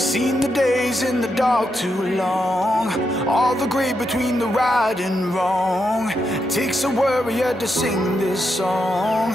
Seen the days in the dark too long. All the gray between the right and wrong. Takes a warrior to sing this song.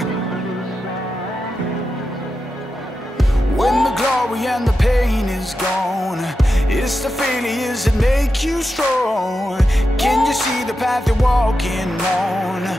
When the glory and the pain is gone, it's the failures that make you strong. Can you see the path you're walking on?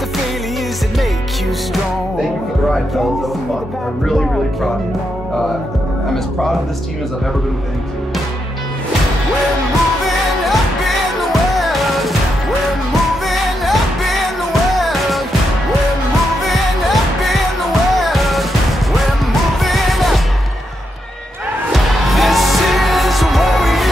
The failures that make you strong. Thank you for the ride, fellas. That was fun. I'm really, really proud. Uh, I'm as proud of this team as I've ever been with any team.